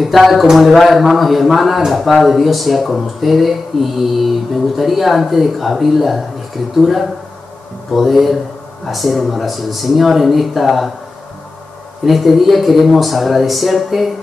¿Qué tal? ¿Cómo le va hermanos y hermanas? La paz de Dios sea con ustedes y me gustaría antes de abrir la escritura poder hacer una oración. Señor, en, esta, en este día queremos agradecerte,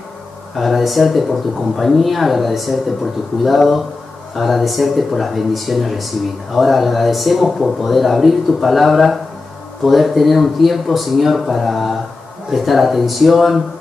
agradecerte por tu compañía, agradecerte por tu cuidado, agradecerte por las bendiciones recibidas. Ahora agradecemos por poder abrir tu palabra, poder tener un tiempo, Señor, para prestar atención,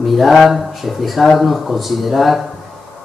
mirar, reflejarnos, considerar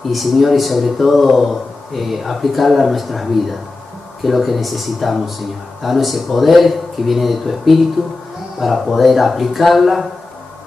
y Señor y sobre todo eh, aplicarla a nuestras vidas, que es lo que necesitamos Señor. Danos ese poder que viene de tu Espíritu para poder aplicarla,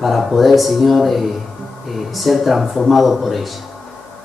para poder Señor eh, eh, ser transformado por ella.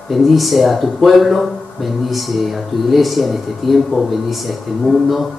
Bendice a tu pueblo, bendice a tu iglesia en este tiempo, bendice a este mundo,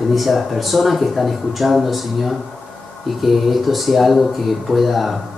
bendice a las personas que están escuchando Señor y que esto sea algo que pueda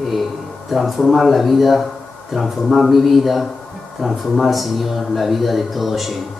eh, transformar la vida, transformar mi vida, transformar, Señor, la vida de todo oyente,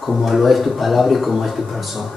como lo es tu palabra y como es tu persona.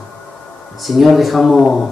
Señor, dejamos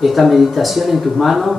esta meditación en tus manos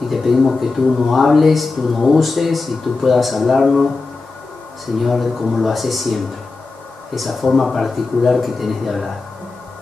y te pedimos que tú no hables, tú no uses y tú puedas hablarnos, Señor, como lo haces siempre, esa forma particular que tenés de hablar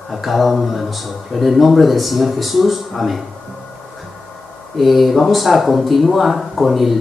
a cada uno de nosotros. En el nombre del Señor Jesús, amén. Eh, vamos a continuar con el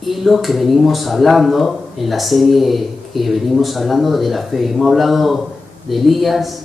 hilo que venimos hablando en la serie que venimos hablando de la fe. Hemos hablado de Elías,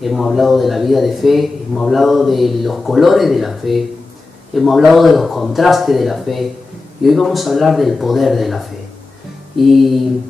hemos hablado de la vida de fe, hemos hablado de los colores de la fe, hemos hablado de los contrastes de la fe y hoy vamos a hablar del poder de la fe. Y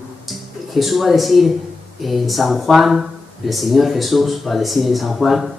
Jesús va a decir en San Juan, el Señor Jesús va a decir en San Juan,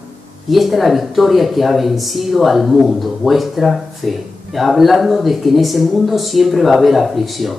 y esta es la victoria que ha vencido al mundo, vuestra fe. Hablando de que en ese mundo siempre va a haber aflicción.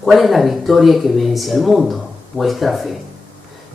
¿Cuál es la victoria que vence al mundo? Vuestra fe.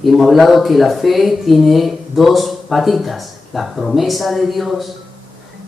Y hemos hablado que la fe tiene dos patitas, la promesa de Dios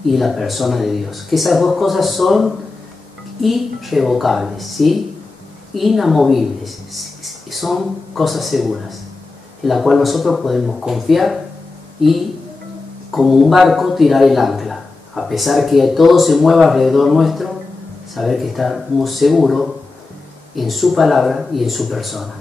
y la persona de Dios. Que esas dos cosas son irrevocables, ¿sí? inamovibles, son cosas seguras, en la cual nosotros podemos confiar y como un barco tirar el ancla. A pesar que todo se mueva alrededor nuestro, saber que estamos seguros en su palabra y en su persona.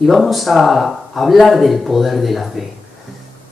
Y vamos a hablar del poder de la fe.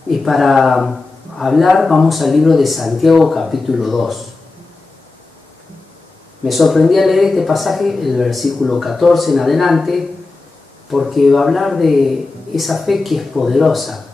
Y para hablar vamos al libro de Santiago capítulo 2. Me sorprendí al leer este pasaje, el versículo 14 en adelante, porque va a hablar de esa fe que es poderosa,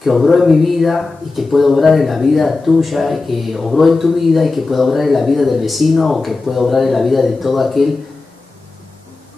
que obró en mi vida y que puede obrar en la vida tuya, y que obró en tu vida y que puede obrar en la vida del vecino o que puede obrar en la vida de todo aquel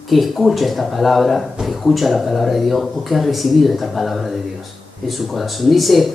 que escucha esta palabra, que escucha la palabra de Dios o que ha recibido esta palabra de Dios en su corazón. Dice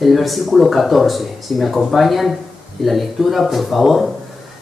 el versículo 14, si me acompañan en la lectura, por favor,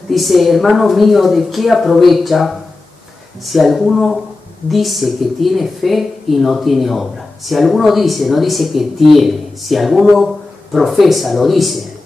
dice, hermano mío, ¿de qué aprovecha si alguno dice que tiene fe y no tiene obra? Si alguno dice, no dice que tiene, si alguno profesa, lo dice,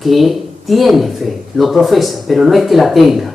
que tiene fe, lo profesa, pero no es que la tenga.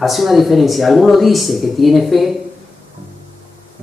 Hace una diferencia. Alguno dice que tiene fe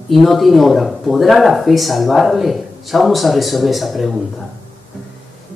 y no tiene obra. ¿Podrá la fe salvarle? Ya vamos a resolver esa pregunta.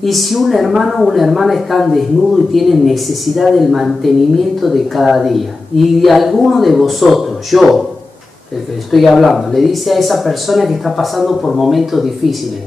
Y si un hermano o una hermana están desnudo y tienen necesidad del mantenimiento de cada día, y de alguno de vosotros, yo, el que estoy hablando, le dice a esa persona que está pasando por momentos difíciles,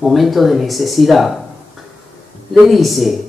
momentos de necesidad, le dice,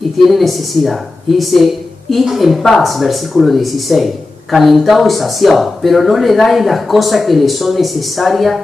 y tiene necesidad, y dice, id en paz, versículo 16, calentado y saciado, pero no le dais las cosas que le son necesarias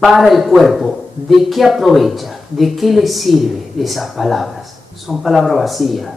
para el cuerpo. ¿De qué aprovecha? ¿De qué le sirve esas palabras? Son palabras vacías,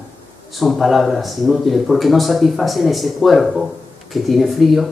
son palabras inútiles, porque no satisfacen ese cuerpo que tiene frío,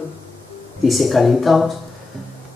dice calentados,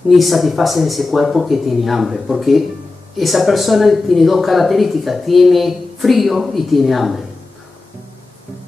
ni satisfacen ese cuerpo que tiene hambre, porque esa persona tiene dos características, tiene frío y tiene hambre.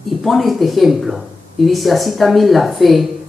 Y pone este ejemplo y dice, así también la fe,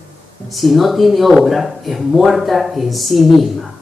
si no tiene obra, es muerta en sí misma.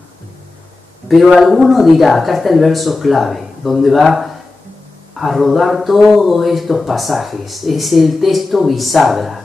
Pero alguno dirá, acá está el verso clave, donde va a rodar todos estos pasajes, es el texto bisagra,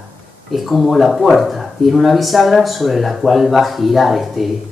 es como la puerta, tiene una bisagra sobre la cual va a girar este,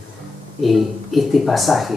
eh, este pasaje,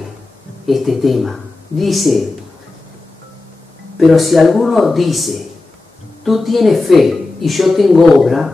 este tema. Dice, pero si alguno dice tú tienes fe y yo tengo obra,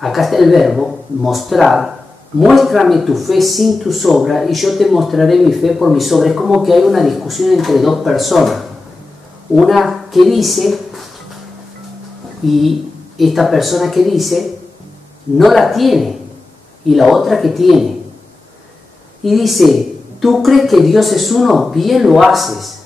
acá está el verbo, mostrar, muéstrame tu fe sin tus obras y yo te mostraré mi fe por mis obras. Es como que hay una discusión entre dos personas. Una que dice, y esta persona que dice, no la tiene, y la otra que tiene. Y dice, tú crees que Dios es uno, bien lo haces.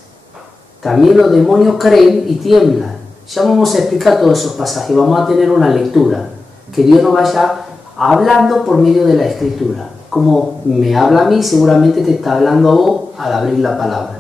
También los demonios creen y tiemblan. Ya vamos a explicar todos esos pasajes, vamos a tener una lectura, que Dios nos vaya hablando por medio de la escritura. Como me habla a mí, seguramente te está hablando a vos al abrir la palabra.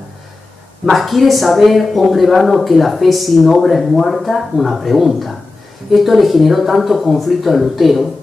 ¿Más quieres saber, hombre vano, que la fe sin obra es muerta? Una pregunta. Esto le generó tanto conflicto a Lutero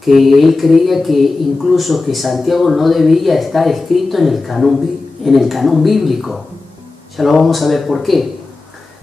que él creía que incluso que Santiago no debía estar escrito en el canon, en el canon bíblico. Ya lo vamos a ver por qué.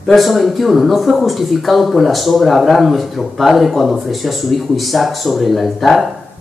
Verso 21. ¿No fue justificado por las obras Abraham nuestro padre cuando ofreció a su hijo Isaac sobre el altar?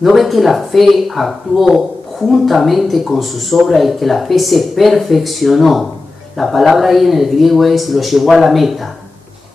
¿No ve que la fe actuó juntamente con sus obras y que la fe se perfeccionó? La palabra ahí en el griego es lo llevó a la meta.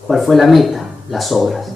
¿Cuál fue la meta? Las obras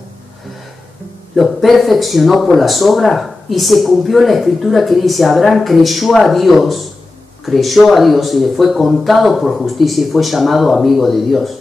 lo perfeccionó por las obras y se cumplió la escritura que dice, Abraham creyó a Dios, creyó a Dios y le fue contado por justicia y fue llamado amigo de Dios.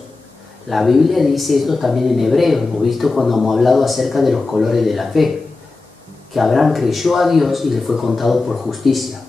La Biblia dice esto también en hebreo, hemos visto cuando hemos hablado acerca de los colores de la fe, que Abraham creyó a Dios y le fue contado por justicia.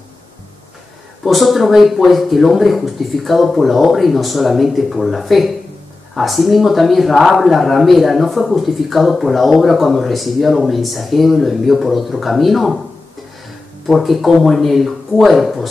Vosotros veis pues que el hombre es justificado por la obra y no solamente por la fe. Asimismo también Raab la ramera no fue justificado por la obra cuando recibió a los mensajeros y lo envió por otro camino. Porque como en el cuerpo,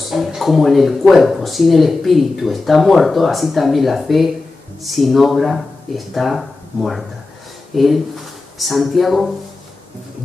como en el cuerpo sin el espíritu está muerto, así también la fe sin obra está muerta. El Santiago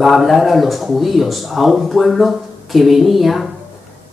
va a hablar a los judíos, a un pueblo que venía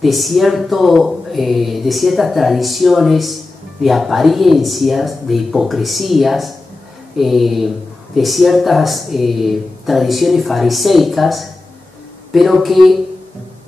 de, cierto, eh, de ciertas tradiciones de apariencias, de hipocresías, eh, de ciertas eh, tradiciones fariseicas, pero que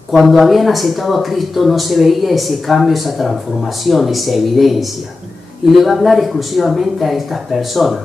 cuando habían aceptado a Cristo no se veía ese cambio, esa transformación, esa evidencia. Y le va a hablar exclusivamente a estas personas.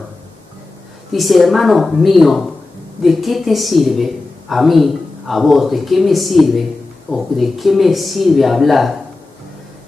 Dice, hermano mío, ¿de qué te sirve a mí, a vos, de qué me sirve o de qué me sirve hablar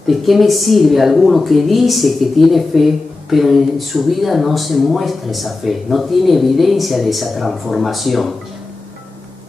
¿De qué me sirve alguno que dice que tiene fe, pero en su vida no se muestra esa fe, no tiene evidencia de esa transformación,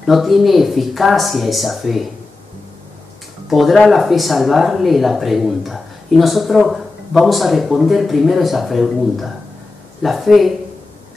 no tiene eficacia esa fe? ¿Podrá la fe salvarle? La pregunta. Y nosotros vamos a responder primero esa pregunta. La fe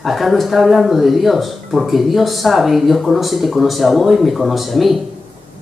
acá no está hablando de Dios, porque Dios sabe, Dios conoce, te conoce a vos y me conoce a mí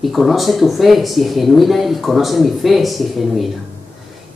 y conoce tu fe si es genuina y conoce mi fe si es genuina.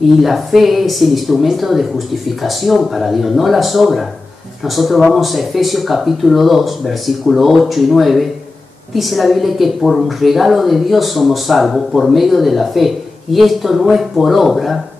Y la fe es el instrumento de justificación para Dios, no las obras. Nosotros vamos a Efesios capítulo 2, versículo 8 y 9. Dice la Biblia que por un regalo de Dios somos salvos por medio de la fe. Y esto no es por obra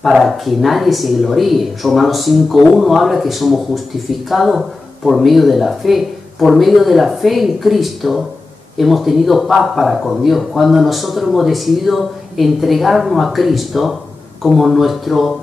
para que nadie se gloríe. Romanos 5.1 habla que somos justificados por medio de la fe. Por medio de la fe en Cristo hemos tenido paz para con Dios. Cuando nosotros hemos decidido entregarnos a Cristo como nuestro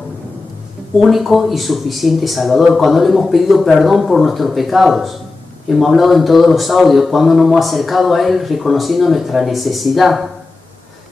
único y suficiente Salvador, cuando le hemos pedido perdón por nuestros pecados. Hemos hablado en todos los audios, cuando nos hemos acercado a Él reconociendo nuestra necesidad,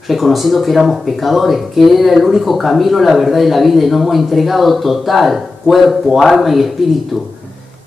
reconociendo que éramos pecadores, que Él era el único camino, la verdad y la vida, y nos hemos entregado total, cuerpo, alma y espíritu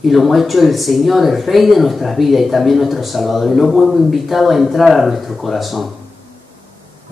y lo hemos hecho el Señor, el Rey de nuestras vidas y también nuestro Salvador. Y lo hemos invitado a entrar a nuestro corazón.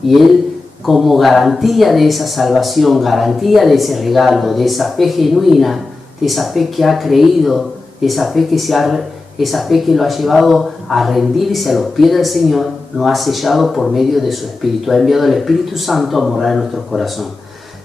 Y Él, como garantía de esa salvación, garantía de ese regalo, de esa fe genuina, de esa fe que ha creído, de esa fe que, se ha, esa fe que lo ha llevado a rendirse a los pies del Señor, nos ha sellado por medio de su Espíritu. Ha enviado el Espíritu Santo a morar en nuestro corazón.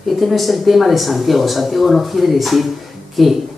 Este no es el tema de Santiago. Santiago nos quiere decir que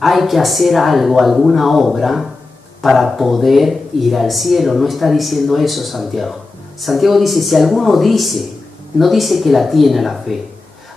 hay que hacer algo, alguna obra para poder ir al cielo. No está diciendo eso Santiago. Santiago dice, si alguno dice, no dice que la tiene la fe.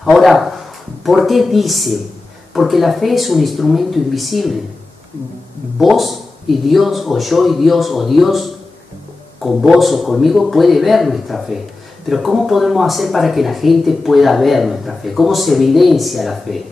Ahora, ¿por qué dice? Porque la fe es un instrumento invisible. Vos y Dios, o yo y Dios, o Dios con vos o conmigo puede ver nuestra fe. Pero ¿cómo podemos hacer para que la gente pueda ver nuestra fe? ¿Cómo se evidencia la fe?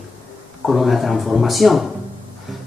Con una transformación.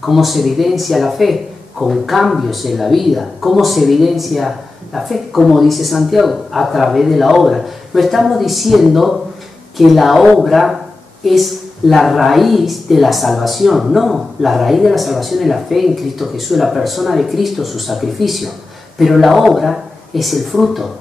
¿Cómo se evidencia la fe? Con cambios en la vida. ¿Cómo se evidencia la fe? Como dice Santiago, a través de la obra. No estamos diciendo que la obra es la raíz de la salvación. No, la raíz de la salvación es la fe en Cristo Jesús, la persona de Cristo, su sacrificio. Pero la obra es el fruto.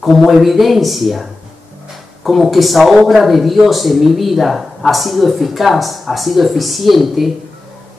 Como evidencia, como que esa obra de Dios en mi vida ha sido eficaz, ha sido eficiente,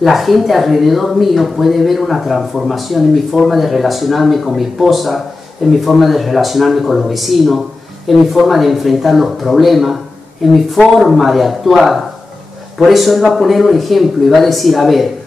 la gente alrededor mío puede ver una transformación en mi forma de relacionarme con mi esposa, en mi forma de relacionarme con los vecinos, en mi forma de enfrentar los problemas, en mi forma de actuar. Por eso Él va a poner un ejemplo y va a decir, a ver,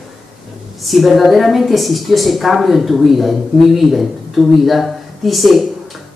si verdaderamente existió ese cambio en tu vida, en mi vida, en tu vida, dice,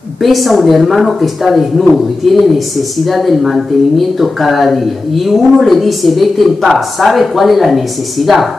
ves a un hermano que está desnudo y tiene necesidad del mantenimiento cada día y uno le dice, vete en paz, sabe cuál es la necesidad.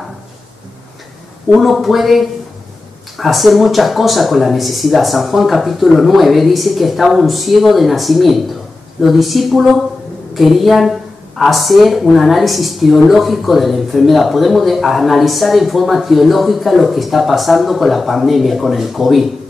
Uno puede hacer muchas cosas con la necesidad. San Juan capítulo 9 dice que estaba un ciego de nacimiento. Los discípulos querían hacer un análisis teológico de la enfermedad. Podemos analizar en forma teológica lo que está pasando con la pandemia, con el COVID.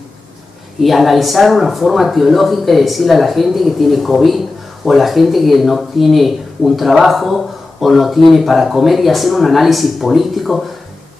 Y analizar una forma teológica y decirle a la gente que tiene COVID o la gente que no tiene un trabajo o no tiene para comer y hacer un análisis político.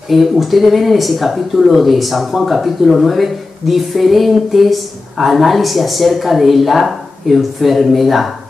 Eh, ustedes ven en ese capítulo de San Juan, capítulo 9, diferentes análisis acerca de la enfermedad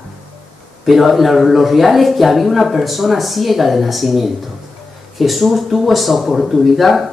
pero lo, real es que había una persona ciega de nacimiento. Jesús tuvo esa oportunidad,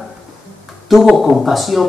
tuvo compasión,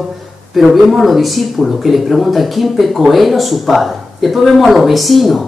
pero vemos a los discípulos que le preguntan quién pecó, él o su padre. Después vemos a los vecinos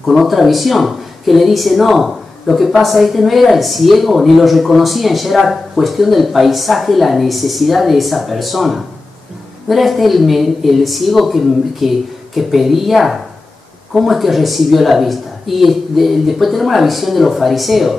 con otra visión, que le dicen, no, lo que pasa este no era el ciego, ni lo reconocían, ya era cuestión del paisaje, la necesidad de esa persona. ¿No era este el, ciego que, que pedía? ¿Cómo es que recibió la vista? Y después tenemos la visión de los fariseos,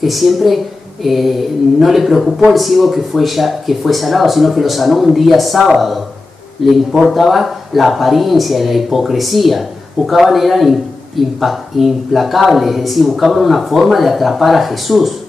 que siempre eh, no le preocupó el ciego que fue, que fue sanado, sino que lo sanó un día sábado. Le importaba la apariencia la hipocresía. Buscaban, eran implacables, es decir, buscaban una forma de atrapar a Jesús.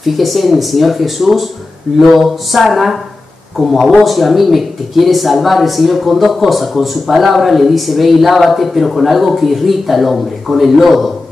Fíjese en el Señor Jesús, lo sana como a vos y a mí me, te quiere salvar el Señor con dos cosas. Con su palabra le dice, ve y lávate, pero con algo que irrita al hombre, con el lodo,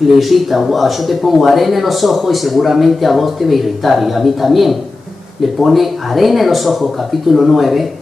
le irrita. Yo te pongo arena en los ojos y seguramente a vos te va a irritar, y a mí también. Le pone arena en los ojos, capítulo 9,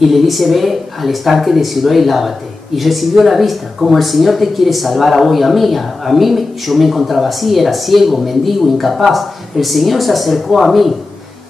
y le dice, ve al estanque de Siloé y lávate. Y recibió la vista, como el Señor te quiere salvar a vos y a mí. A mí yo me encontraba así, era ciego, mendigo, incapaz. El Señor se acercó a mí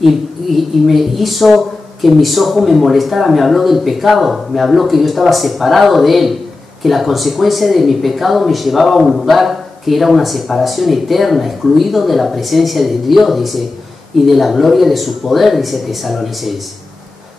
y, me hizo que mis ojos me molestaran, me habló del pecado, me habló que yo estaba separado de Él, que la consecuencia de mi pecado me llevaba a un lugar que era una separación eterna, excluido de la presencia de Dios, dice, y de la gloria de su poder, dice Tesalonicense.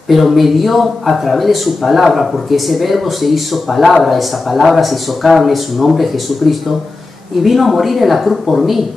Pero me dio a través de su palabra, porque ese verbo se hizo palabra, esa palabra se hizo carne, su nombre es Jesucristo, y vino a morir en la cruz por mí,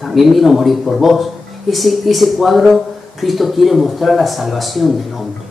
también vino a morir por vos. Ese, ese cuadro, Cristo quiere mostrar la salvación del hombre.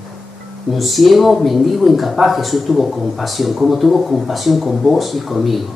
Un ciego, mendigo, incapaz, Jesús tuvo compasión, como tuvo compasión con vos y conmigo.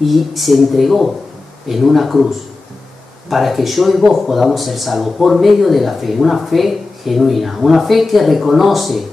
Y se entregó en una cruz para que yo y vos podamos ser salvos por medio de la fe, una fe genuina, una fe que reconoce,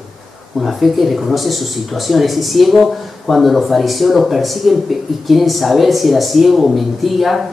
una fe que reconoce su situación. Ese ciego, cuando los fariseos lo persiguen y quieren saber si era ciego o mentía,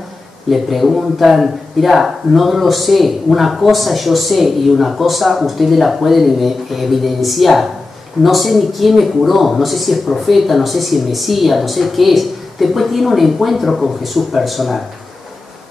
le preguntan, mira, no lo sé, una cosa yo sé y una cosa ustedes la pueden evidenciar. No sé ni quién me curó, no sé si es profeta, no sé si es Mesías, no sé qué es. Después tiene un encuentro con Jesús personal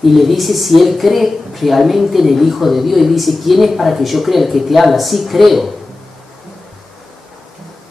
y le dice si él cree realmente en el Hijo de Dios y dice, ¿quién es para que yo crea el que te habla? Sí creo.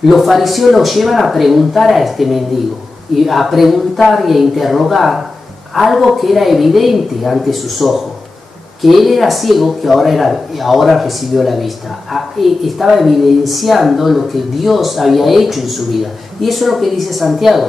Los fariseos lo llevan a preguntar a este mendigo y a preguntar y a interrogar algo que era evidente ante sus ojos, que él era ciego, que ahora, era, ahora recibió la vista. E, estaba evidenciando lo que Dios había hecho en su vida. Y eso es lo que dice Santiago.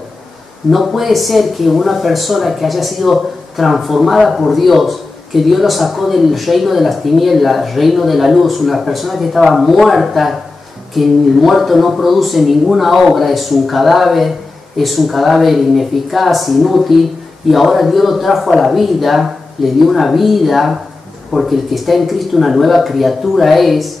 No puede ser que una persona que haya sido transformada por Dios, que Dios lo sacó del reino de las tinieblas, reino de la luz, una persona que estaba muerta, que el muerto no produce ninguna obra, es un cadáver, es un cadáver ineficaz, inútil, y ahora Dios lo trajo a la vida le dio una vida, porque el que está en Cristo una nueva criatura es,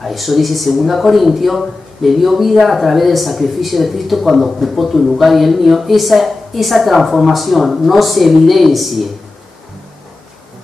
a eso dice 2 Corintios, le dio vida a través del sacrificio de Cristo cuando ocupó tu lugar y el mío, esa, esa transformación no se evidencie.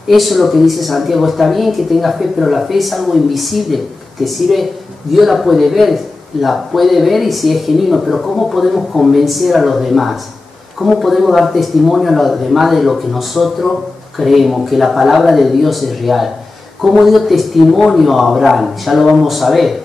Eso es lo que dice Santiago, está bien que tengas fe, pero la fe es algo invisible, que sirve, Dios la puede ver, la puede ver y si es genuino, pero ¿cómo podemos convencer a los demás? ¿Cómo podemos dar testimonio a los demás de lo que nosotros creemos, que la palabra de Dios es real? ¿Cómo dio testimonio a Abraham? Ya lo vamos a ver.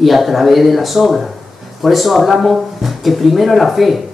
Y a través de las obras. Por eso hablamos que primero la fe.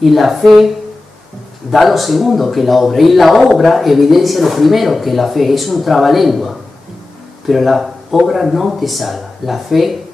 Y la fe da lo segundo que la obra. Y la obra evidencia lo primero que la fe es un trabalengua. Pero la obra no te salva. La fe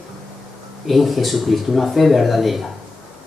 en Jesucristo. Una fe verdadera.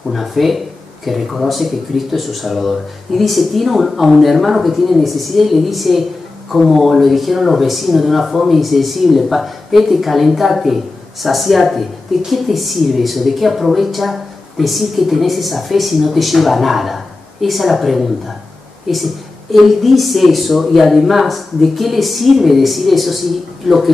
Una fe que reconoce que Cristo es su Salvador y dice tiene a un hermano que tiene necesidad y le dice como lo dijeron los vecinos de una forma insensible vete calentate saciate. ¿De qué te sirve eso? ¿De qué aprovecha decir que tenés esa fe si no te lleva nada? Esa es la pregunta. él dice eso y además, ¿de qué le sirve decir eso si lo que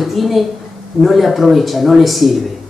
tiene no le aprovecha, no le sirve?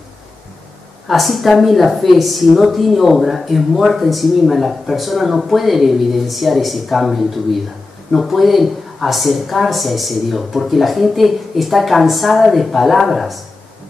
Así también la fe, si no tiene obra, es muerta en sí misma. La persona no puede evidenciar ese cambio en tu vida. No pueden acercarse a ese Dios, porque la gente está cansada de palabras.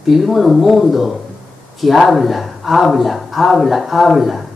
Vivimos en un mundo que habla, habla, habla, habla.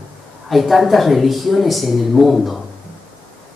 Hay tantas religiones en el mundo.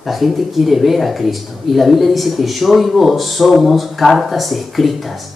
La gente quiere ver a Cristo. Y la Biblia dice que yo y vos somos cartas escritas.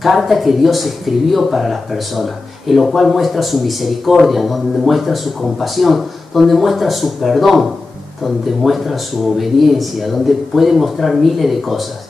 Carta que Dios escribió para las personas, en lo cual muestra su misericordia, donde muestra su compasión, donde muestra su perdón, donde muestra su obediencia, donde puede mostrar miles de cosas.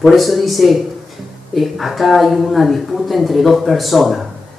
Por eso dice eh, acá hay una disputa entre dos personas.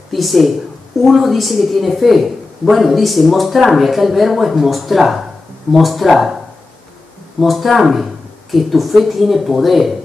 Dice, uno dice que tiene fe. Bueno, dice, mostrame. Acá el verbo es mostrar. Mostrar. Mostrame que tu fe tiene poder.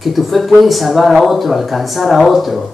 Que tu fe puede salvar a otro, alcanzar a otro.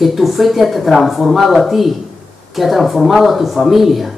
Que tu fe te ha transformado a ti. Que ha transformado a tu familia.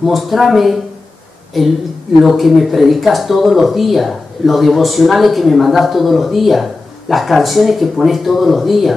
Mostrame lo que me predicas todos los días. Los devocionales que me mandas todos los días las canciones que pones todos los días.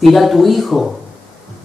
Dirá tu hijo,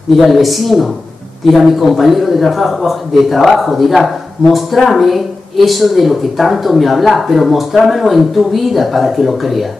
dirá el vecino, dirá mi compañero de trabajo, de trabajo dirá, mostrame eso de lo que tanto me hablas, pero mostrámelo en tu vida para que lo crea.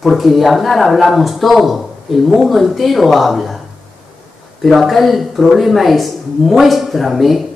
Porque de hablar hablamos todo, el mundo entero habla. Pero acá el problema es, muéstrame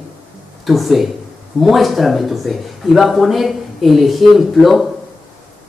tu fe, muéstrame tu fe. Y va a poner el ejemplo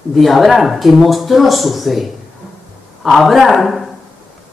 de Abraham, que mostró su fe. Abraham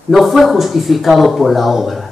no fue justificado por la obra.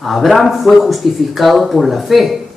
Abraham fue justificado por la fe.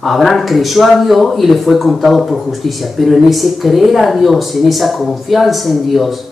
Abraham creyó a Dios y le fue contado por justicia. Pero en ese creer a Dios, en esa confianza en Dios,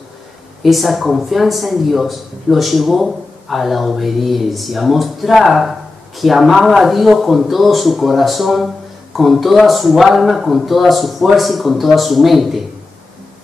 esa confianza en Dios lo llevó a la obediencia, a mostrar que amaba a Dios con todo su corazón con toda su alma, con toda su fuerza y con toda su mente.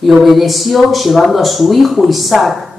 Y obedeció llevando a su hijo Isaac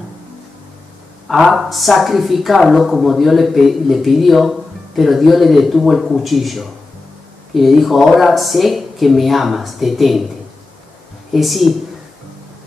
a sacrificarlo como Dios le, pidió, pero Dios le detuvo el cuchillo y le dijo, ahora sé que me amas, detente. Es decir,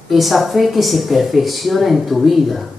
esa fe que se perfecciona en tu vida,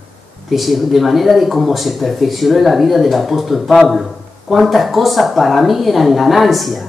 de manera de como se perfeccionó la vida del apóstol Pablo. Cuántas cosas para mí eran ganancia,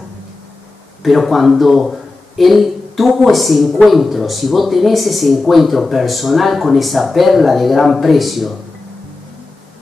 pero cuando Él tuvo ese encuentro, si vos tenés ese encuentro personal con esa perla de gran precio,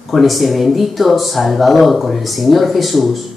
con ese bendito Salvador, con el Señor Jesús,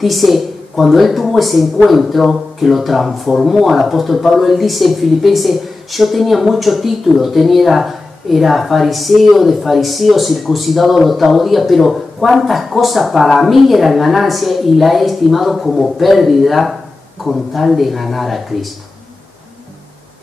dice, cuando Él tuvo ese encuentro que lo transformó al apóstol Pablo, Él dice en Filipenses, yo tenía muchos títulos, tenía, era fariseo, de fariseo, circuncidado al octavo día, pero cuántas cosas para mí eran ganancia y la he estimado como pérdida con tal de ganar a Cristo.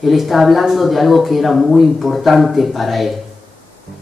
Él está hablando de algo que era muy importante para él,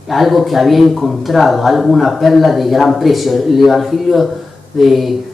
algo que había encontrado, alguna perla de gran precio. El Evangelio de,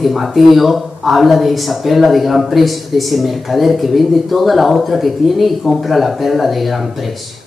de Mateo habla de esa perla de gran precio, de ese mercader que vende toda la otra que tiene y compra la perla de gran precio,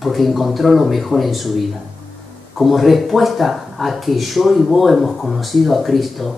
porque encontró lo mejor en su vida. Como respuesta a que yo y vos hemos conocido a Cristo,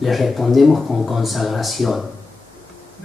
le respondemos con consagración.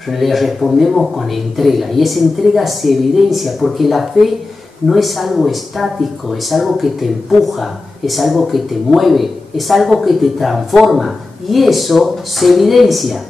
le respondemos con entrega y esa entrega se evidencia porque la fe no es algo estático, es algo que te empuja, es algo que te mueve, es algo que te transforma y eso se evidencia.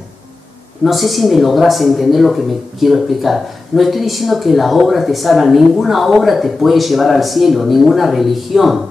No sé si me logras entender lo que me quiero explicar. No estoy diciendo que la obra te salva, ninguna obra te puede llevar al cielo, ninguna religión.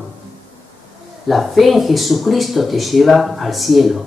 La fe en Jesucristo te lleva al cielo.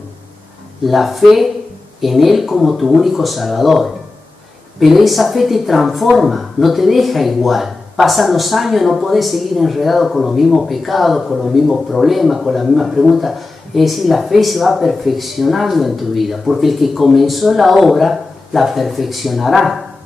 La fe en Él como tu único Salvador. Pero esa fe te transforma, no te deja igual. Pasan los años, no podés seguir enredado con los mismos pecados, con los mismos problemas, con las mismas preguntas. Es decir, la fe se va perfeccionando en tu vida, porque el que comenzó la obra la perfeccionará.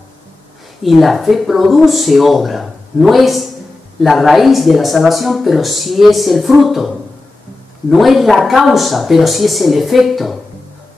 Y la fe produce obra, no es la raíz de la salvación, pero sí es el fruto. No es la causa, pero sí es el efecto.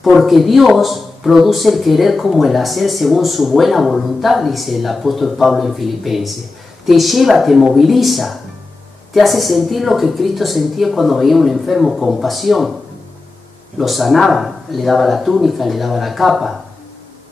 Porque Dios produce el querer como el hacer según su buena voluntad, dice el apóstol Pablo en Filipenses te lleva, te moviliza, te hace sentir lo que Cristo sentía cuando veía a un enfermo, compasión. Lo sanaba, le daba la túnica, le daba la capa.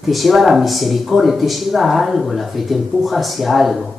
Te lleva a la misericordia, te lleva a algo la fe, te empuja hacia algo,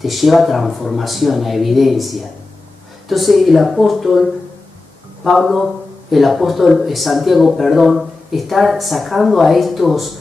te lleva a transformación, a evidencia. Entonces el apóstol Pablo, el apóstol eh, Santiago, perdón, está sacando a estos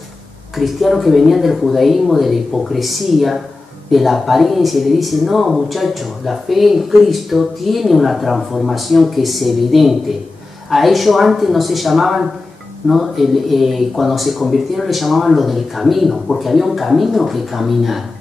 cristianos que venían del judaísmo, de la hipocresía, de la apariencia y le dice, no muchachos, la fe en Cristo tiene una transformación que es evidente. A ellos antes no se llamaban, ¿no? Eh, cuando se convirtieron le llamaban lo del camino, porque había un camino que caminar.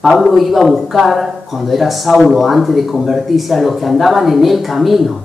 Pablo iba a buscar, cuando era Saulo, antes de convertirse, a los que andaban en el camino.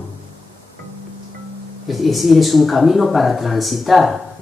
Es decir, es un camino para transitar.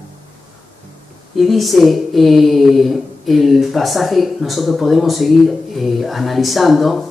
Y dice, eh, el pasaje nosotros podemos seguir eh, analizando.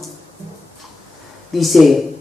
Dice,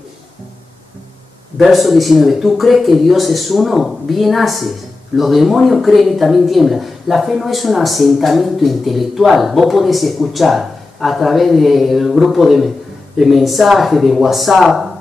verso 19, ¿tú crees que Dios es uno? Bien haces. Los demonios creen y también tiemblan. La fe no es un asentamiento intelectual. Vos podés escuchar a través del grupo de, de mensajes, de WhatsApp,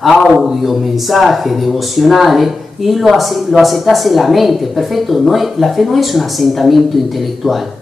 audio, mensajes, devocionales, y lo, lo aceptás en la mente. Perfecto, no la fe no es un asentamiento intelectual.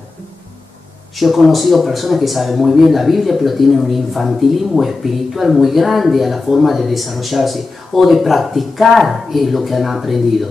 Yo he conocido personas que saben muy bien la Biblia, pero tienen un infantilismo espiritual muy grande a la forma de desarrollarse o de practicar eh, lo que han aprendido.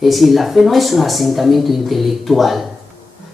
Es decir, la fe no es un asentamiento intelectual.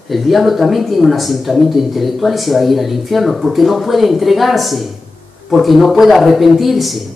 El diablo también tiene un asentamiento intelectual y se va a ir al infierno porque no puede entregarse, porque no puede arrepentirse.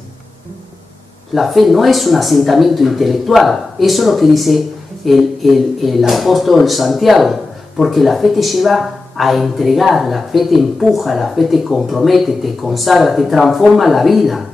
La fe no es un asentamiento intelectual. Eso es lo que dice el, el, el apóstol Santiago, porque la fe te lleva a entregar, la fe te empuja, la fe te compromete, te consagra, te transforma la vida,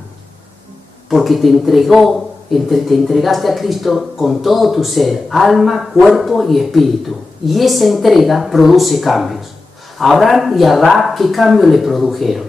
porque te entregó, te entregaste a Cristo con todo tu ser, alma, cuerpo y espíritu, y esa entrega produce cambios. Abraham y Arab, ¿qué cambio le produjeron?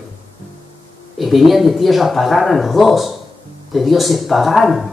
Eh, venían de tierra pagana los dos, de dioses paganos,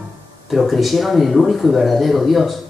pero creyeron en el único y verdadero Dios.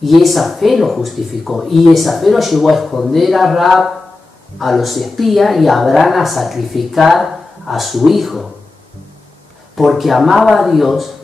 Y esa fe lo justificó. Y esa fe lo llevó a esconder a Rab, a los espías y a Abraham a sacrificar a su hijo. Porque amaba a Dios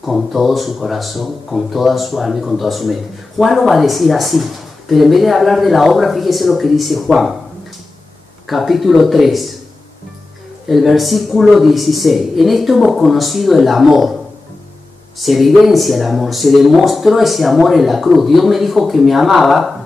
con todo su corazón, con toda su alma y con toda su mente. Juan lo va a decir así, pero en vez de hablar de la obra, fíjese lo que dice Juan, capítulo 3, el versículo 16. En esto hemos conocido el amor se evidencia el amor, se demostró ese amor en la cruz. Dios me dijo que me amaba,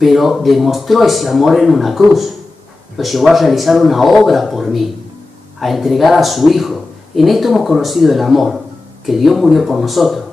pero demostró ese amor en una cruz. Lo llevó a realizar una obra por mí, a entregar a su Hijo. En esto hemos conocido el amor, que Dios murió por nosotros,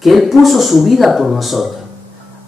que Él puso su vida por nosotros.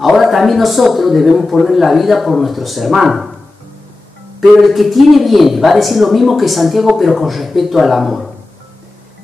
Ahora también nosotros debemos poner la vida por nuestros hermanos. Pero el que tiene bienes, va a decir lo mismo que Santiago, pero con respecto al amor.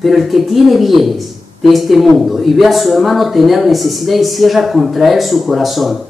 Pero el que tiene bienes este mundo y ve a su hermano tener necesidad y cierra contra él su corazón,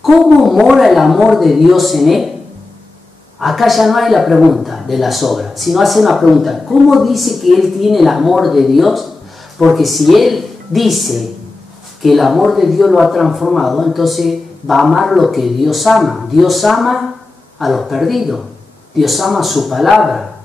¿cómo mora el amor de Dios en él? Acá ya no hay la pregunta de las obras, sino hace una pregunta, ¿cómo dice que él tiene el amor de Dios? Porque si él dice que el amor de Dios lo ha transformado, entonces va a amar lo que Dios ama. Dios ama a los perdidos, Dios ama su palabra,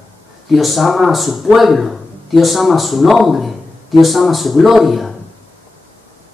Dios ama a su pueblo, Dios ama su nombre, Dios ama su gloria.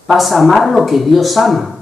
vas a amar lo que Dios ama.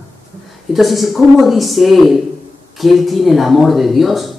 Entonces, ¿cómo dice él que él tiene el amor de Dios?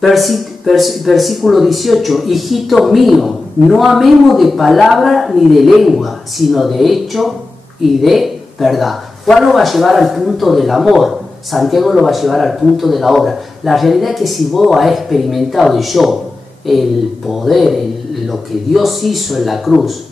Versículo 18, hijito mío, no amemos de palabra ni de lengua, sino de hecho y de verdad. ¿Cuál lo va a llevar al punto del amor? Santiago lo va a llevar al punto de la obra. La realidad es que si vos has experimentado y yo el poder, lo que Dios hizo en la cruz,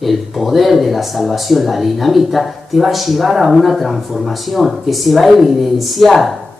el poder de la salvación, la dinamita, te va a llevar a una transformación que se va a evidenciar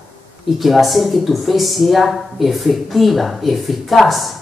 y que va a hacer que tu fe sea efectiva, eficaz.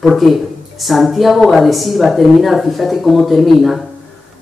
Porque Santiago va a decir, va a terminar, fíjate cómo termina,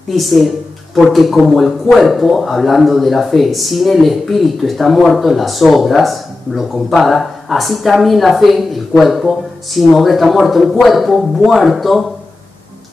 dice, porque como el cuerpo, hablando de la fe, sin el espíritu está muerto, las obras, lo compara, así también la fe, el cuerpo, sin obra está muerto. El cuerpo muerto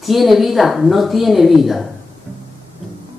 tiene vida, no tiene vida.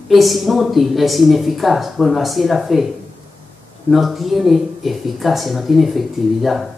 Es inútil, es ineficaz. Bueno, así la fe no tiene eficacia, no tiene efectividad.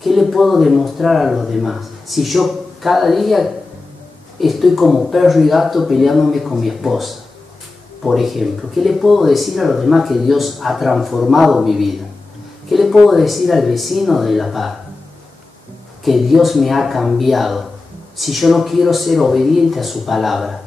¿Qué le puedo demostrar a los demás? Si yo cada día estoy como perro y gato peleándome con mi esposa, por ejemplo, ¿qué le puedo decir a los demás que Dios ha transformado mi vida? ¿Qué le puedo decir al vecino de la paz? Que Dios me ha cambiado. Si yo no quiero ser obediente a su palabra,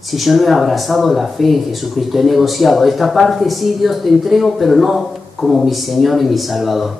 si yo no he abrazado la fe en Jesucristo, he negociado esta parte, sí, Dios te entrego, pero no como mi Señor y mi Salvador.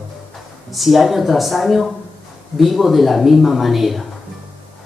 Si año tras año vivo de la misma manera.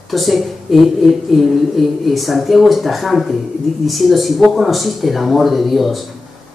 Entonces, el, Santiago es tajante, diciendo, si vos conociste el amor de Dios,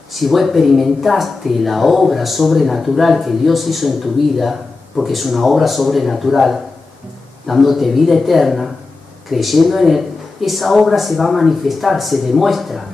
si vos experimentaste la obra sobrenatural que Dios hizo en tu vida, porque es una obra sobrenatural, dándote vida eterna, creyendo en Él, esa obra se va a manifestar, se demuestra.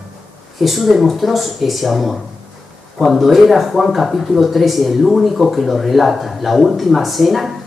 Jesús demostró ese amor. Cuando era Juan capítulo 13 el único que lo relata, la última cena,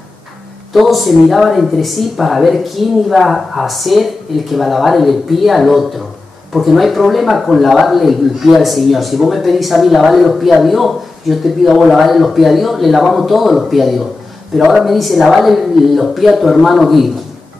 todos se miraban entre sí para ver quién iba a ser el que va a lavar el pie al otro. Porque no hay problema con lavarle el pie al Señor. Si vos me pedís a mí lavarle los pies a Dios, yo te pido a vos lavarle los pies a Dios, le lavamos todos los pies a Dios. Pero ahora me dice lavarle los pies a tu hermano Guido,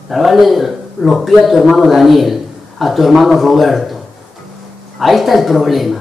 lavarle los pies a tu hermano Daniel, a tu hermano Roberto. Ahí está el problema.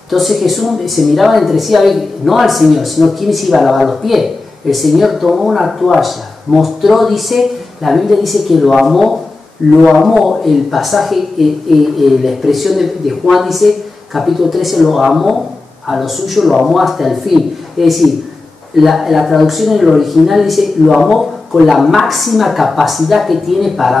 Entonces Jesús se miraba entre sí, a ver, no al Señor, sino quién se iba a lavar los pies. El Señor tomó una toalla, mostró, dice, la Biblia dice que lo amó, lo amó, el pasaje, eh, eh, la expresión de, Juan dice, capítulo 13, lo amó a lo suyo, lo amó hasta el fin. Es decir, la, la traducción en el original dice, lo amó con la máxima capacidad que tiene para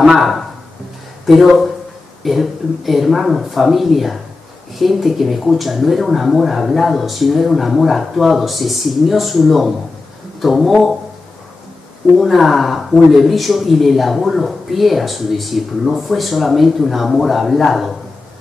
amar. Pero, hermano, familia, gente que me escucha, no era un amor hablado, sino era un amor actuado. Se ciñó su lomo, tomó una, un lebrillo y le lavó los pies a su discípulo. No fue solamente un amor hablado,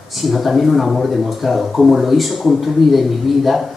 sino también un amor demostrado, como lo hizo con tu vida y mi vida,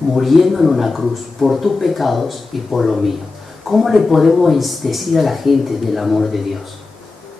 muriendo en una cruz por tus pecados y por lo mío. ¿Cómo le podemos decir a la gente del amor de Dios?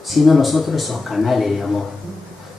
Sino nosotros esos canales de amor.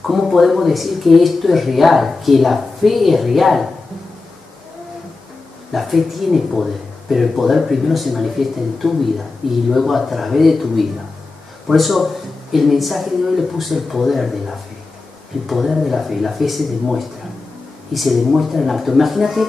¿Cómo podemos decir que esto es real, que la fe es real? La fe tiene poder, pero el poder primero se manifiesta en tu vida y luego a través de tu vida. Por eso el mensaje de hoy le puse el poder de la fe. El poder de la fe. La fe se demuestra y se demuestra en acto. Imagínate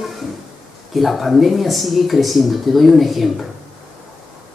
que la pandemia sigue creciendo. Te doy un ejemplo.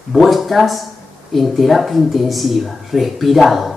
Vos estás en terapia intensiva, respirado,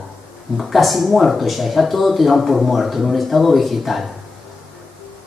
casi muerto ya, ya todo te dan por muerto, en un estado vegetal.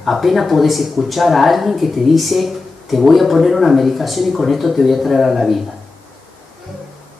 Apenas podés escuchar a alguien que te dice, te voy a poner una medicación y con esto te voy a traer a la vida.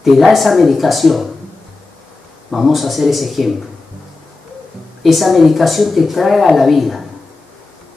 Te da esa medicación. Vamos a hacer ese ejemplo. Esa medicación te trae a la vida,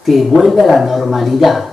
te vuelve a la normalidad,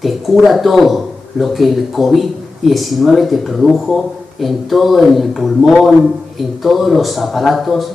te cura todo lo que el COVID 19 te produjo en todo el pulmón, en todos los aparatos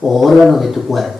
o órganos de tu cuerpo.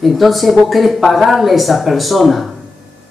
Entonces vos querés pagarle a esa persona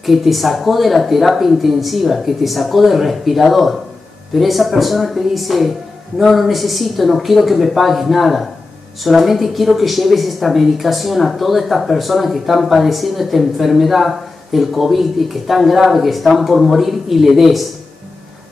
que te sacó de la terapia intensiva, que te sacó del respirador, pero esa persona te dice, no, no necesito, no quiero que me pagues nada, solamente quiero que lleves esta medicación a todas estas personas que están padeciendo esta enfermedad del COVID y que están graves, que están por morir y le des.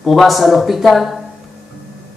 O vas al hospital,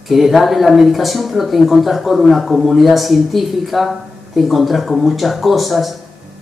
querés darle la medicación, pero te encontrás con una comunidad científica te encontrás con muchas cosas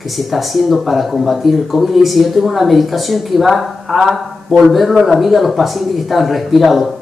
se está haciendo para combatir el COVID. Y dice, yo tengo una medicación que va a volverlo a la vida a los pacientes que están respirados.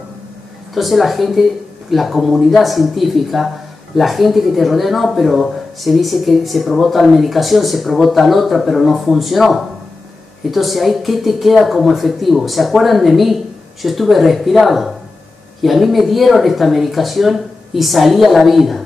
Entonces la gente, la comunidad científica, la gente que te rodea, no, pero se dice que se probó tal medicación, se probó tal otra, pero no funcionó. Entonces ahí, ¿qué te queda como efectivo? ¿Se acuerdan de mí? Yo estuve respirado y a mí me dieron esta medicación y salí a la vida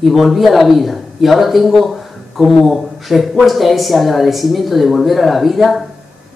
y volví a la vida. Y ahora tengo como respuesta a ese agradecimiento de volver a la vida,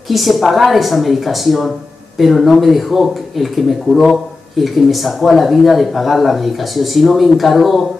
quise pagar esa medicación, pero no me dejó el que me curó y el que me sacó a la vida de pagar la medicación, sino me encargó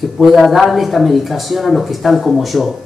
que pueda darle esta medicación a los que están como yo.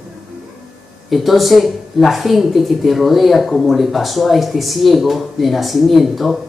Entonces la gente que te rodea, como le pasó a este ciego de nacimiento,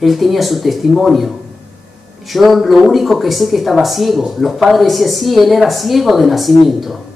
él tenía su testimonio. Yo lo único que sé que estaba ciego. Los padres decían, sí, él era ciego de nacimiento.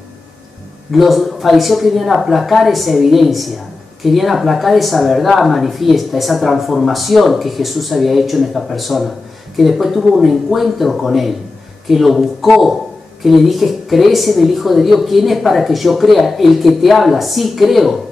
Los fariseos querían aplacar esa evidencia, querían aplacar esa verdad manifiesta, esa transformación que Jesús había hecho en esta persona, que después tuvo un encuentro con él, que lo buscó, que le dije, crees en el Hijo de Dios, ¿quién es para que yo crea? El que te habla, sí creo,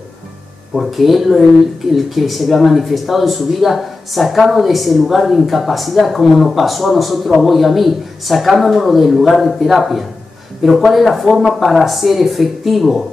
porque Él el, el que se había manifestado en su vida, sacado de ese lugar de incapacidad, como nos pasó a nosotros, a vos y a mí, sacándonos del lugar de terapia. Pero ¿cuál es la forma para hacer efectivo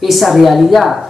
esa realidad?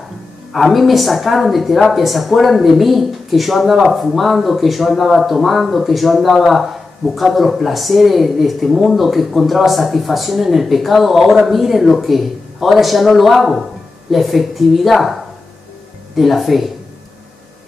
A mí me sacaron de terapia, ¿se acuerdan de mí? Que yo andaba fumando, que yo andaba tomando, que yo andaba buscando los placeres de este mundo, que encontraba satisfacción en el pecado, ahora miren lo que, ahora ya no lo hago. La efectividad de la fe,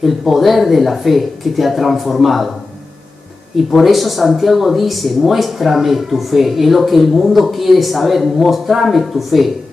el poder de la fe que te ha transformado. Y por eso Santiago dice, muéstrame tu fe, es lo que el mundo quiere saber, muéstrame tu fe,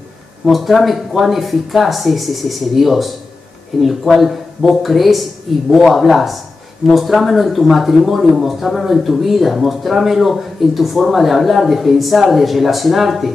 muéstrame cuán eficaz es ese Dios en el cual vos crees y vos hablas Mostrámelo en tu matrimonio, mostrámelo en tu vida, mostrámelo en tu forma de hablar, de pensar, de relacionarte.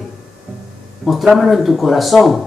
Mostrámelo en tu corazón.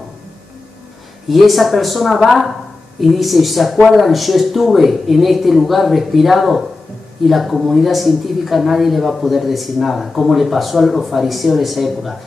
Y esa persona va y dice, ¿se acuerdan? Yo estuve en este lugar respirado y la comunidad científica nadie le va a poder decir nada, como le pasó a los fariseos de esa época,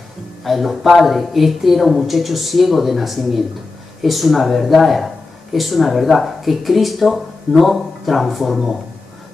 a los padres. Este era un muchacho ciego de nacimiento. Es una verdad, es una verdad que Cristo no transformó.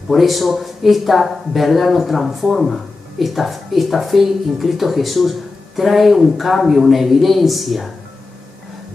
Por eso esta verdad nos transforma. Esta, esta fe en Cristo Jesús trae un cambio, una evidencia.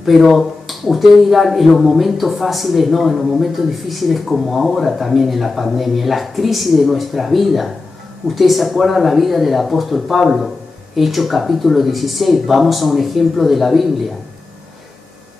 Pero ustedes dirán, en los momentos fáciles no, en los momentos difíciles como ahora también en la pandemia, en las crisis de nuestra vida. Ustedes se acuerdan la vida del apóstol Pablo, Hechos capítulo 16, vamos a un ejemplo de la Biblia.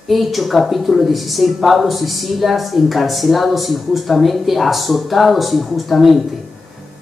Hecho capítulo 16, Pablo y Silas encarcelados injustamente, azotados injustamente.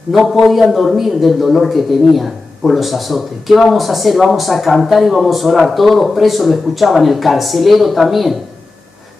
No podían dormir del dolor que tenían por los azotes. ¿Qué vamos a hacer? Vamos a cantar y vamos a orar. Todos los presos lo escuchaban, el carcelero también.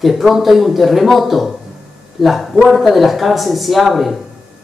De pronto hay un terremoto, las puertas de las cárceles se abren,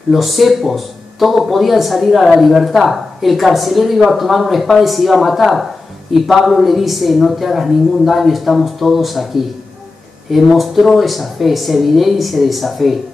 los cepos, todos podían salir a la libertad. El carcelero iba a tomar una espada y se iba a matar. Y Pablo le dice, no te hagas ningún daño, estamos todos aquí. Él mostró esa fe, esa evidencia de esa fe.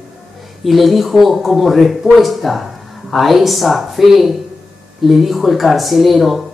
Y le dijo como respuesta a esa fe, le dijo el carcelero,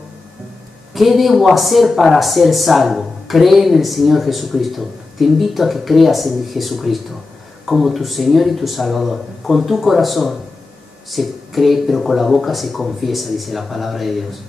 ¿qué debo hacer para ser salvo? Cree en el Señor Jesucristo. Te invito a que creas en Jesucristo como tu Señor y tu Salvador. Con tu corazón se cree, pero con la boca se confiesa, dice la palabra de Dios.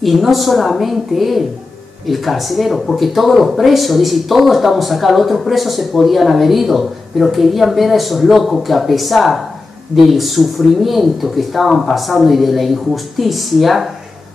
Y no solamente él, el carcelero, porque todos los presos, dice, todos estamos acá, los otros presos se podían haber ido, pero querían ver a esos locos que a pesar del sufrimiento que estaban pasando y de la injusticia,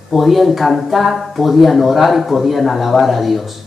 podían cantar, podían orar y podían alabar a Dios.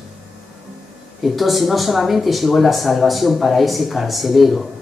Entonces no solamente llegó la salvación para ese carcelero,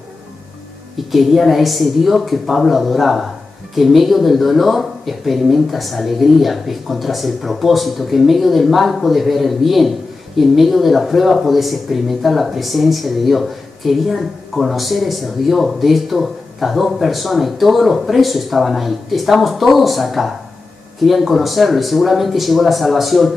y querían a ese Dios que Pablo adoraba, que en medio del dolor experimentas alegría, encontrás el propósito, que en medio del mal puedes ver el bien y en medio de la prueba puedes experimentar la presencia de Dios. Querían conocer ese Dios de estos, estas dos personas y todos los presos estaban ahí. Estamos todos acá. Querían conocerlo y seguramente llegó la salvación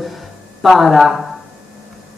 para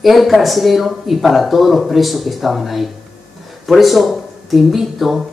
el carcelero y para todos los presos que estaban ahí. Por eso te invito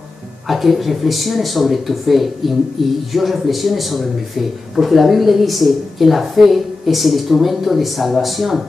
a que reflexiones sobre tu fe y, yo reflexione sobre mi fe, porque la Biblia dice que la fe es el instrumento de salvación,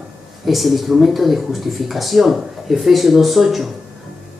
es el instrumento de justificación. Efesios 2.8,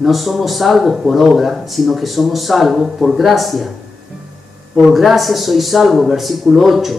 no somos salvos por obra, sino que somos salvos por gracia. Por gracia soy salvo, versículo 8,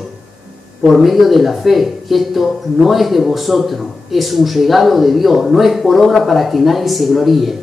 por medio de la fe. Y esto no es de vosotros, es un regalo de Dios, no es por obra para que nadie se gloríe.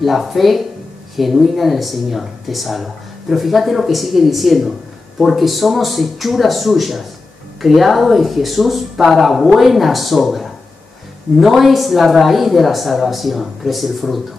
La fe genuina en el Señor te salva. Pero fíjate lo que sigue diciendo, porque somos hechuras suyas, creados en Jesús para buenas obras. No es la raíz de la salvación, pero es el fruto.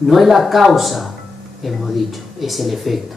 No es la causa, hemos dicho, es el efecto.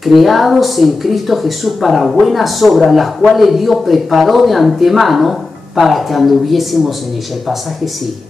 Creados en Cristo Jesús para buenas obras, las cuales Dios preparó de antemano para que anduviésemos en ella. El pasaje sigue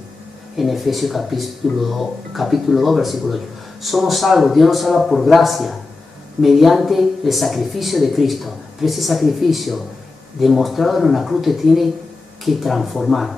en Efesios capítulo 2, capítulo 2 versículo 8. Somos salvos, Dios nos salva por gracia, mediante el sacrificio de Cristo. Pero ese sacrificio demostrado en una cruz te tiene que transformar,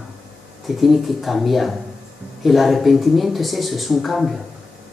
te tiene que cambiar. El arrepentimiento es eso, es un cambio.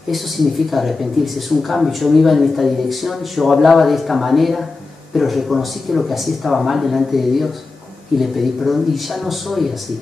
Eso significa arrepentirse, es un cambio. Yo me iba en esta dirección, yo hablaba de esta manera, pero reconocí que lo que hacía estaba mal delante de Dios y le pedí perdón y ya no soy así.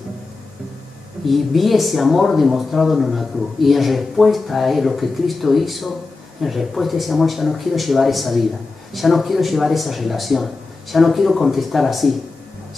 Y vi ese amor demostrado en una cruz. Y en respuesta a lo que Cristo hizo, en respuesta a ese amor ya no quiero llevar esa vida, ya no quiero llevar esa relación, ya no quiero contestar así,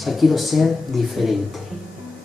ya quiero ser diferente.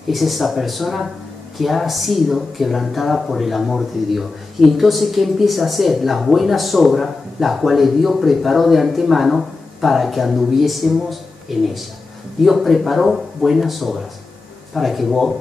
Es esa persona que ha sido quebrantada por el amor de Dios. Y entonces, ¿qué empieza a hacer? Las buenas obras, las cuales Dios preparó de antemano para que anduviésemos en ellas. Dios preparó buenas obras para que vos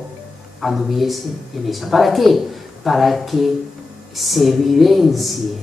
anduviese en ellas. ¿Para qué? Para que se evidencie.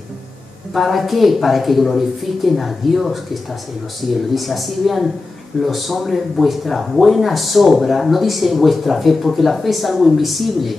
¿Para qué? Para que glorifiquen a Dios que está en los cielos. Dice, así vean los hombres vuestras buenas obras. No dice vuestra fe, porque la fe es algo invisible.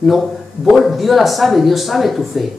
No, Dios la sabe, Dios sabe tu fe.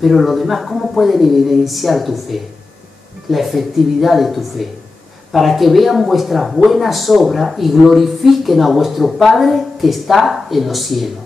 Pero lo demás, ¿cómo pueden evidenciar tu fe? La efectividad de tu fe para que vean vuestras buenas obras y glorifiquen a vuestro Padre que está en los cielos.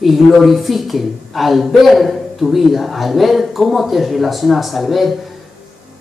Y glorifiquen al ver tu vida, al ver cómo te relacionas, al ver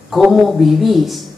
cómo vivís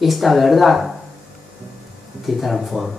esta verdad, te transforma.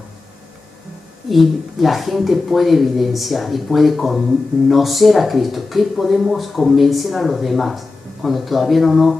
Y la gente puede evidenciar y puede conocer a Cristo. ¿Qué podemos convencer a los demás cuando todavía no nos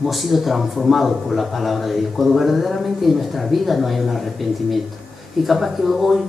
hemos sido transformados por la palabra de Dios, cuando verdaderamente en nuestra vida no hay un arrepentimiento. Y capaz que hoy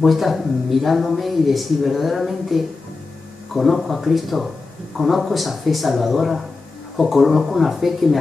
vos estás mirándome y decir, verdaderamente conozco a Cristo, conozco esa fe salvadora, o conozco una fe que me,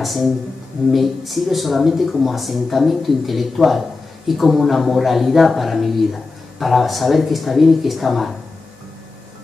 me sirve solamente como asentamiento intelectual y como una moralidad para mi vida, para saber que está bien y que está mal.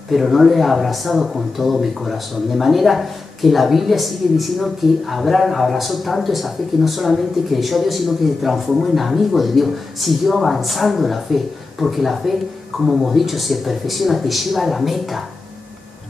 Pero no le he abrazado con todo mi corazón. De manera que la Biblia sigue diciendo que Abraham abrazó tanto esa fe que no solamente creyó a Dios, sino que se transformó en amigo de Dios, siguió avanzando la fe, porque la fe, como hemos dicho, se perfecciona, te lleva a la meta,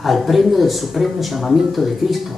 al premio del supremo llamamiento de Cristo,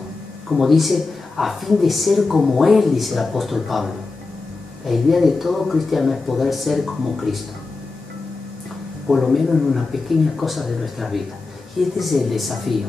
como dice, a fin de ser como Él, dice el apóstol Pablo. La idea de todo cristiano es poder ser como Cristo, por lo menos en una pequeña cosa de nuestra vida. Y este es el desafío.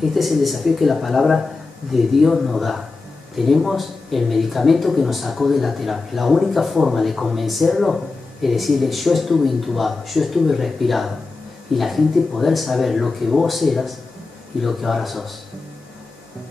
Este es el desafío que la palabra de Dios nos da. Tenemos el medicamento que nos sacó de la terapia. La única forma de convencerlo es decirle, yo estuve intubado, yo estuve respirado. Y la gente poder saber lo que vos eras y lo que ahora sos.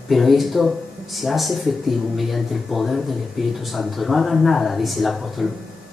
Pero esto se hace efectivo mediante el poder del Espíritu Santo. No hagan nada, dice el apóstol,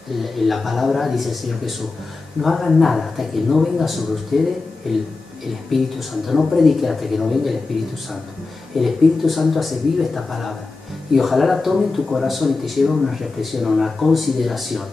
en la palabra dice el Señor Jesús. No hagan nada hasta que no venga sobre ustedes el Espíritu Santo. No predique hasta que no venga el Espíritu Santo. El Espíritu Santo hace viva esta palabra. Y ojalá la tome en tu corazón y te lleve a una reflexión, a una consideración,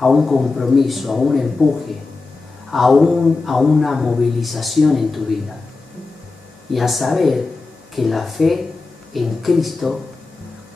a un compromiso, a un empuje, a, a una movilización en tu vida. Y a saber que la fe en Cristo,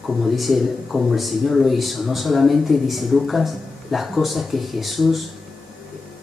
como, dice, como el Señor lo hizo, no solamente dice Lucas las cosas que Jesús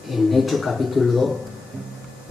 en Hechos capítulo 2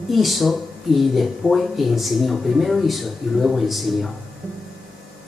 hizo y después enseñó. Primero hizo y luego enseñó.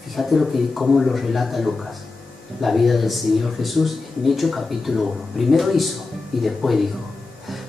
Fíjate lo que, cómo lo relata Lucas, la vida del Señor Jesús en Hechos capítulo 1. Primero hizo y después dijo.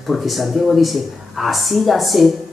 Porque Santiago dice, así da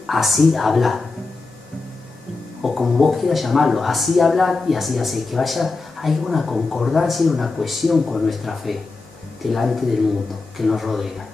así habla. O como vos quieras llamarlo, así hablar y así hacer, que vaya, hay una concordancia y una cohesión con nuestra fe delante del mundo que nos rodea.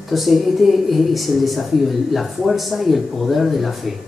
Entonces, este es el desafío, la fuerza y el poder de la fe.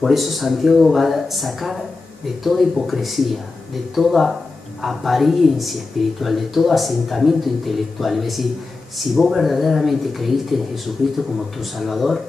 Por eso Santiago va a sacar de toda hipocresía, de toda apariencia espiritual, de todo asentamiento intelectual. Es decir, si vos verdaderamente creíste en Jesucristo como tu Salvador,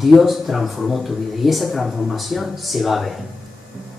Dios transformó tu vida y esa transformación se va a ver.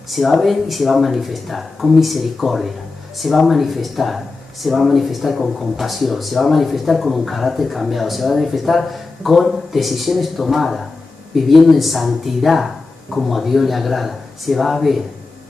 Se va a ver y se va a manifestar con misericordia. Se va a manifestar, se va a manifestar con compasión, se va a manifestar con un carácter cambiado, se va a manifestar con decisiones tomadas, viviendo en santidad como a Dios le agrada. Se va a ver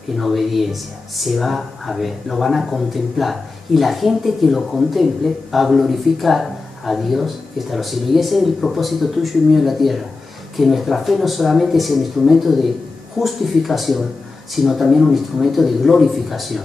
en obediencia, se va a ver, lo van a contemplar. Y la gente que lo contemple va a glorificar a Dios que está en los cielos. Y ese es el propósito tuyo y mío en la tierra que nuestra fe no solamente sea un instrumento de justificación, sino también un instrumento de glorificación.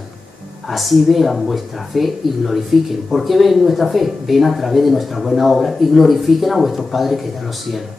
Así vean vuestra fe y glorifiquen. ¿Por qué ven nuestra fe? Ven a través de nuestra buena obra y glorifiquen a vuestro Padre que está en los cielos.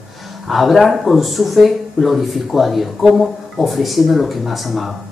Abraham con su fe glorificó a Dios. ¿Cómo? Ofreciendo lo que más amaba.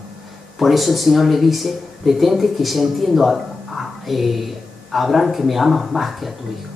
Por eso el Señor le dice, detente que ya entiendo a, eh, Abraham que me amas más que a tu hijo.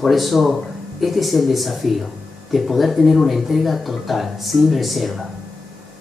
Por eso este es el desafío de poder tener una entrega total, sin reserva,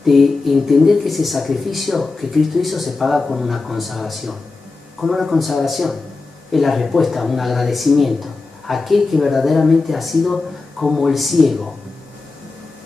de entender que ese sacrificio que Cristo hizo se paga con una consagración, con una consagración, es la respuesta, un agradecimiento, aquel que verdaderamente ha sido como el ciego,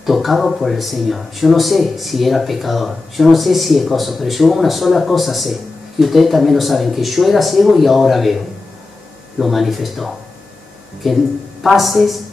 tocado por el Señor. Yo no sé si era pecador, yo no sé si es cosa, pero yo una sola cosa sé, y ustedes también lo saben, que yo era ciego y ahora veo, lo manifestó. Que pases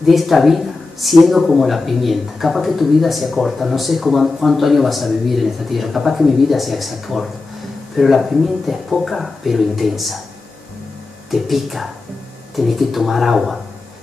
de esta vida siendo como la pimienta. Capaz que tu vida sea corta, no sé cómo, cuánto año vas a vivir en esta tierra, capaz que mi vida sea corta, pero la pimienta es poca pero intensa. Te pica, tienes que tomar agua,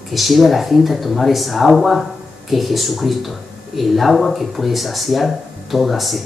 que lleve a la gente a tomar esa agua que es Jesucristo, el agua que puede saciar toda sed.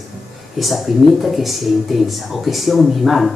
Esa pimienta que sea intensa o que sea un imán,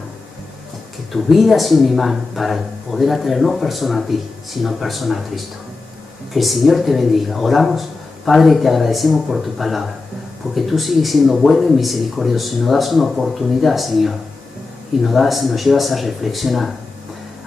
que tu vida sea un imán para poder atraer no persona a ti, sino persona a Cristo. Que el Señor te bendiga. Oramos. Padre, te agradecemos por tu palabra, porque tú sigues siendo bueno y misericordioso nos das una oportunidad, Señor, y nos, das, nos llevas a reflexionar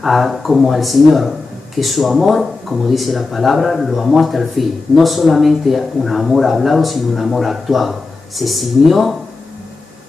a, como al Señor, que su amor, como dice la palabra, lo amó hasta el fin. No solamente un amor hablado, sino un amor actuado. Se ciñó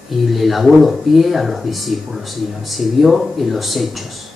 y le lavó los pies a los discípulos, Señor. Se vio en los hechos,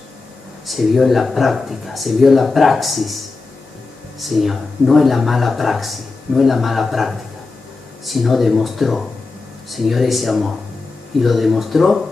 se vio en la práctica, se vio en la praxis Señor, no es la mala praxis, no es la mala práctica, sino demostró, Señor, ese amor. Y lo demostró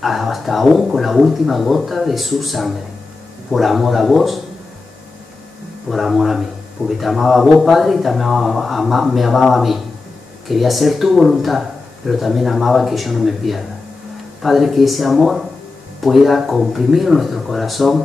hasta aún con la última gota de su sangre, por amor a vos, por amor a mí. Porque te amaba a vos, Padre, y te amaba, me amaba a mí. Quería hacer tu voluntad, pero también amaba que yo no me pierda. Padre, que ese amor pueda comprimir nuestro corazón,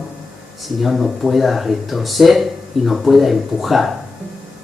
Señor, no pueda retorcer y nos pueda empujar,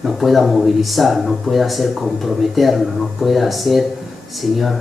nos pueda movilizar, nos pueda hacer comprometernos, nos pueda hacer, Señor,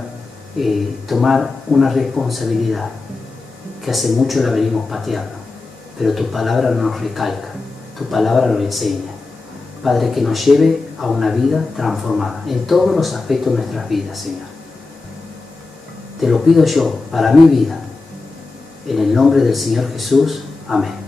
eh, tomar una responsabilidad que hace mucho la venimos pateando, pero tu palabra nos recalca, tu palabra nos enseña. Padre, que nos lleve a una vida transformada en todos los aspectos de nuestras vidas, Señor. Te lo pido yo para mi vida, en el nombre del Señor Jesús. Amén.